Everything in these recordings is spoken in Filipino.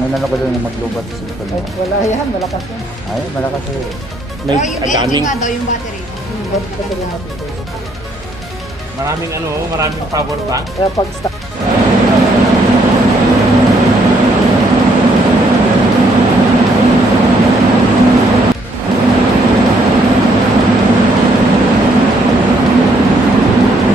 ang inano ko doon yung maglubat sa Ay, mo. wala yan, malakas yan. Ay, malakas eh. May oh, yung daming, nga daw yung battery. Hmm, maraming ano, maraming power bank. Kaya pag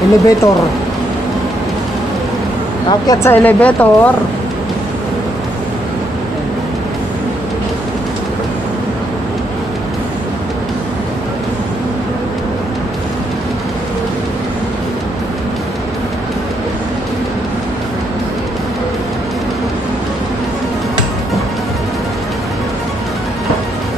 elevator. Akyat sa elevator.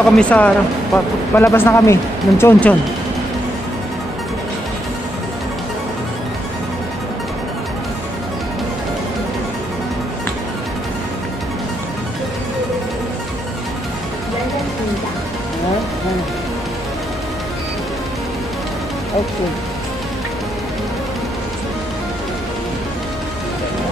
Dito kami sa ano, pa, palabas na kami ng Chonchon.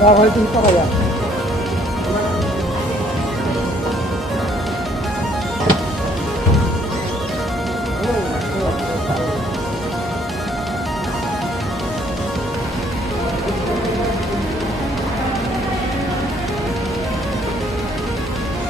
Nakakalitin pa kaya?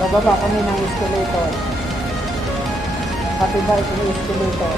Bababa kami ng escalator. Pati ba ito ng escalator?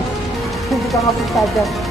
Hindi ka mapunta dyan.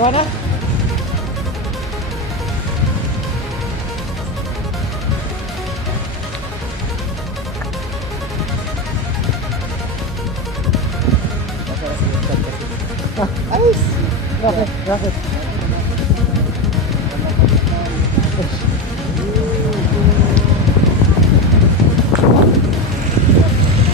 What?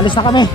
Palis na kami.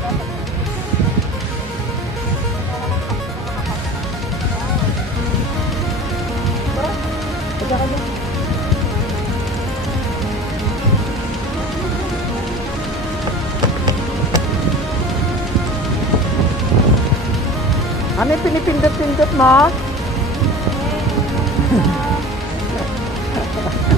Ano yung pinipindot-pindot mo?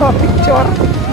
oh, picture.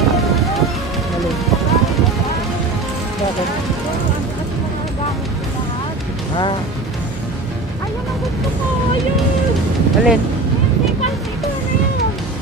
Alin? Yun.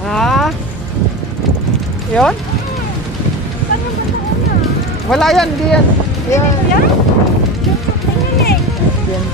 Ah? Yun? Wala yan, di yan. Yan. Yan.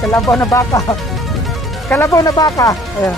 Kalabaw na baka. Kalabaw na baka. Ayan.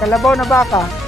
Kalabaw na baka.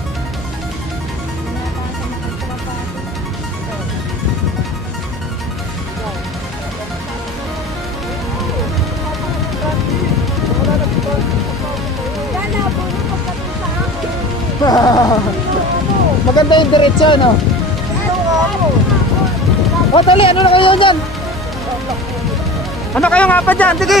Sige.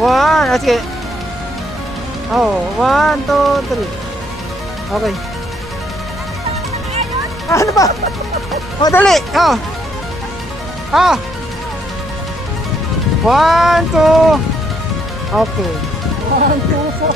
One, ah, sige. Oh, one, two, three. Okay. Ano ba? O, dali. Oh. Ah. One, two. Okay. One, two, four.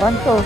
One, two.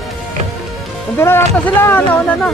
Nandun na nata sila. Nauna na.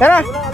Tara. Diretso,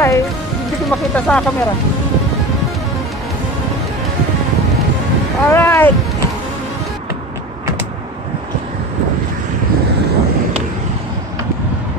wala eh. Hindi ko makita sa camera. Alright.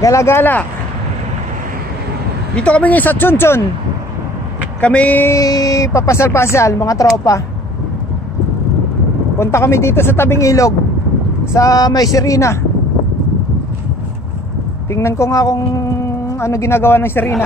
Gala-gala. Dito kami ngayon sa Chunchon. Kami papasal-pasal, mga tropa. Punta kami dito sa tabing ilog sa May Serena. Tingnan ko nga kung ano ginagawa ng Serena.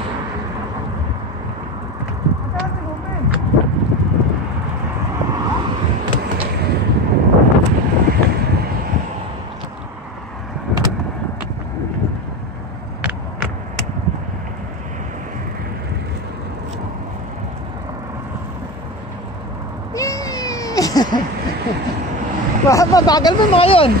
Mabagal mo yun.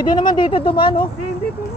Pwede naman dito dumaan, oh. Hindi ko na.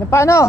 Na paano?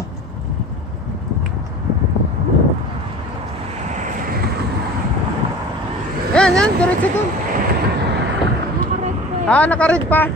Yan, yan, diretso ko. Ah, naka-red pa.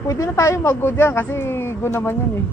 Pwede na tayo mag-go dyan kasi go naman yan eh.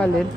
Alin?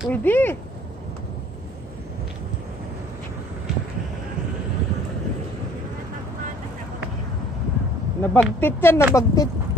Pwede. Nabagtit yan, nabagtit.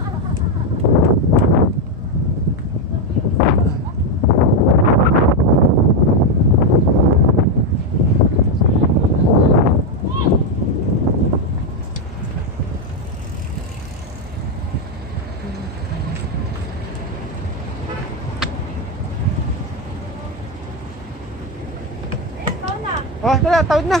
Oh, tara, tawid na.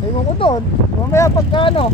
Ewan ko doon. Mamaya pagka ano.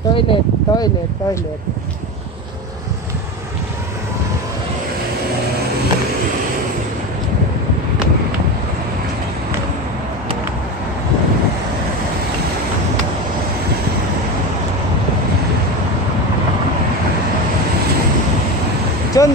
Toilet, toilet, toilet.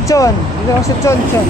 Chon Chon. Dito ako sa Chon Chon.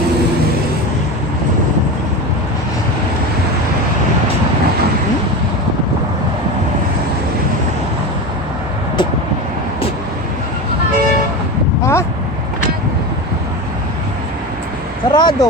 Hmm? Ha? Sarado.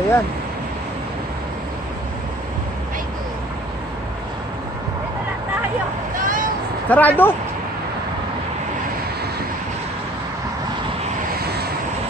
Ayan. Ay, do. Dito lang tayo. Sarado?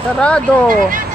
Sarado.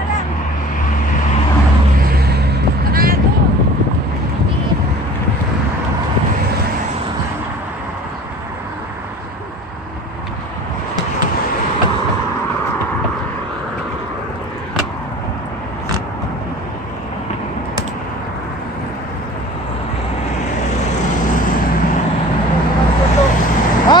Ha?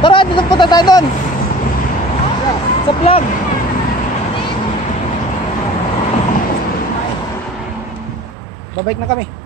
Tara, dito punta tayo doon. Sa plug. Babalik na kami.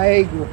Ay, go.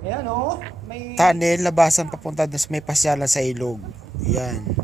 Ayan o. Oh. May... Tunnel, labasan papunta doon sa may pasyalan sa ilog. Ayan.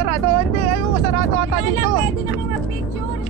sarado. Hindi, ayun, sarado ata dito. Wala, pwede naman mag-picture.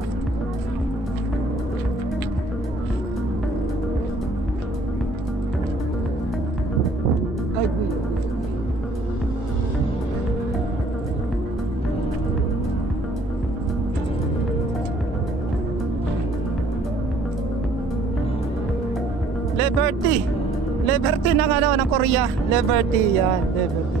ng ano, ng Korea. Liberty, yan. Liberty.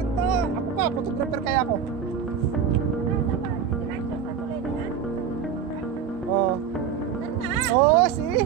Ganda. Ako pa, photographer kaya ako. Oo. Oh. Oo, oh, see?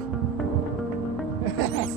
Yes.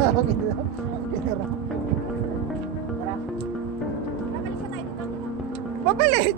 okay na. Okay na. Babalik!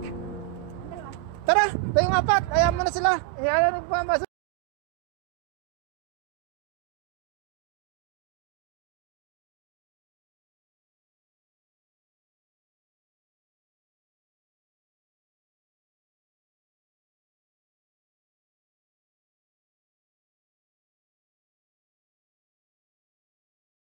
Tara, tayong apat. Ayaw mo na sila. Ayaw na nagpamasa.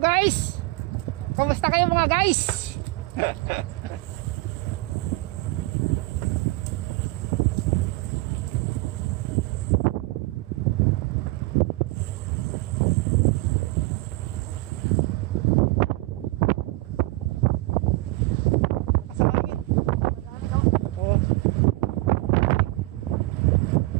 guys? Kamusta kayo mga guys?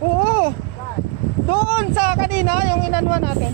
Oh. doon sa kanina yung inanuan natin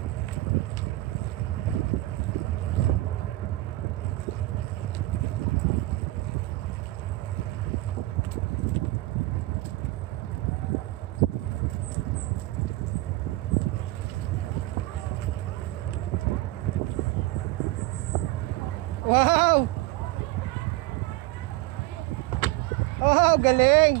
Wow, galing.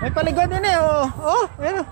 May paligwan din eh. Oh, oh ayun.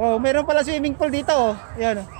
Oh, meron pala swimming pool dito. Oh. Yan. Oh.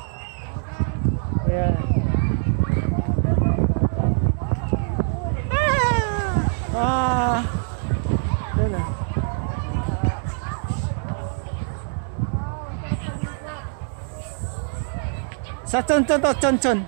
真真到真真。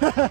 哈哈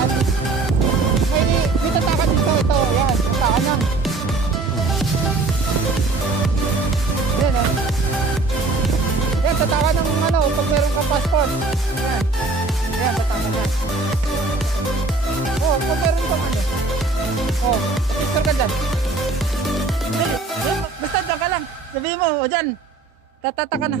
Tatata ka na.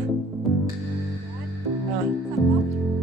Ah.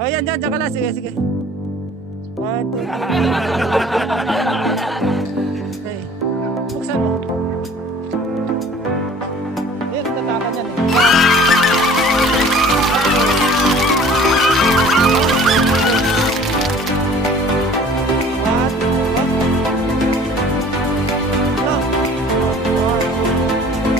Oh, yan, dyan, dyan ka lang. Sige, sige.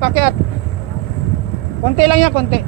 Paket. Konti lang yan, konti.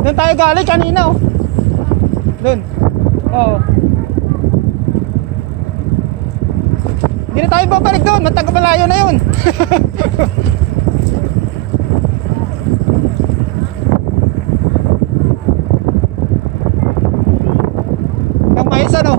Doon tayo galing kanina oh. Doon. Oo. Hindi na tayo babalik doon. Matagpalayo na yun. Ang mais ano?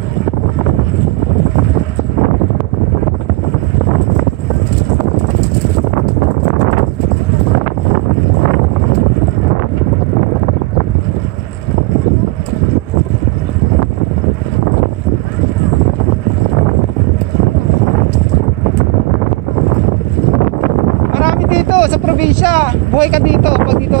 Marami dito sa probinsya. Buhay ka dito. Pag dito,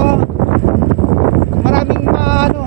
maraming mga ano,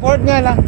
Ford nga lang.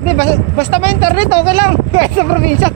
Hindi, basta, basta may internet, okay lang. Sa probinsya.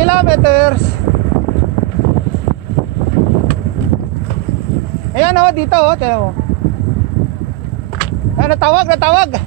Kilometers. Ayan oh, dito oh, tiyan mo. Ah, natawag, natawag.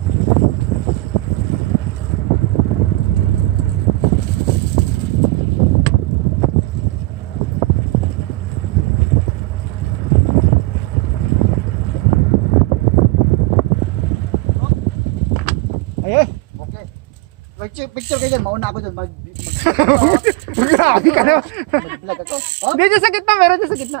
picture kayo dyan, mauna ako dyan. Mag, mag, Grabe ka naman. Mag-vlog ako. Oh? Dito sa gitna, meron dito sa gitna.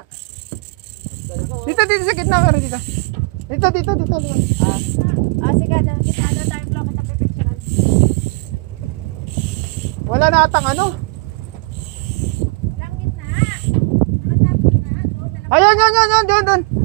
Dito, dito sa gitna, meron dito. Dito, dito, dito. Ah. ah, sige, nakikita na tayo vlog at pipicturean. Wala na atang ano. Langit na. Nakatapos na. Ayun, yun, yun, yun, doon, doon.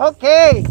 Okay.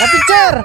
The picture!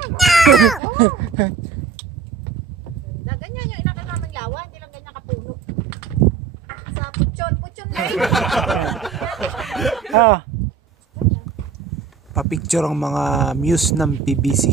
Na ganyan yung inakasamang lawa, hindi lang ganyan kapuno. Sa puchon, puchon lang. Ah. Pa-picture ang mga muse ng PBC.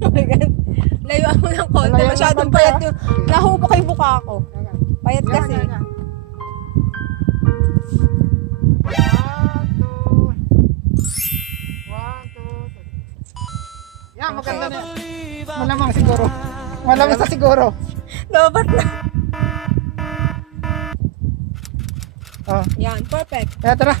Tara, tara.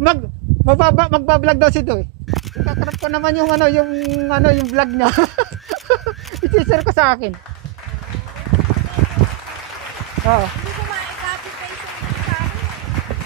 Mag mababa magba-vlog daw si Doy. Ikakrap ko naman yung ano yung ano yung vlog niya. I-share ko sa akin. Oo. Oh.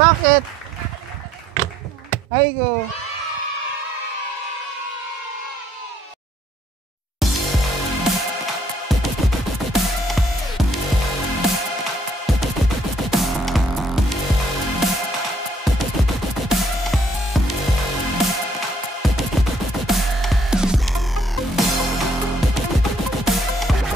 Bakit? Ay, go.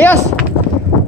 Ayos!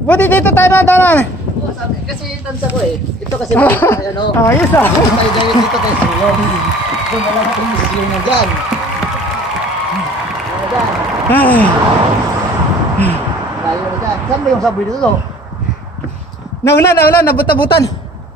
Buti dito tayo nadanan. Oo, sabi, kasi tansa ko eh. Ito kasi ano. Ayos ah. Tayo gawin dito kay Silong. Kung wala na kung Silong na dyan. Na dyan. Layo na dyan. Saan ba yung sabi dito? Naulan, naulan, nabuta-butan.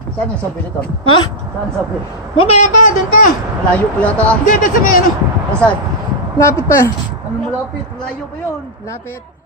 Saan yung sabi dito? Ha? Saan sabi? Mamaya pa, dun pa. Malayo pa yata ah. Hindi, dun sa may ano. Saan? Lapit pa. Ano malapit? Malayo pa yun. Lapit.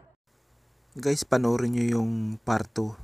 Guys, panoorin nyo yung parto.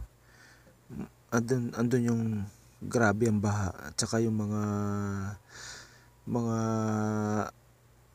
Andun, andun yung grabe ang baha. At saka yung mga mga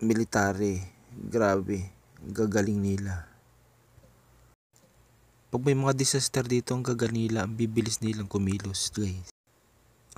military. Grabe. Gagaling nila. Pag may mga disaster dito, ang gagaling nila, ang bibilis nilang kumilos, guys.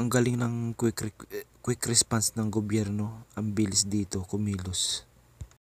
Ang galing ng quick, eh, quick response ng gobyerno, ang bilis dito kumilos.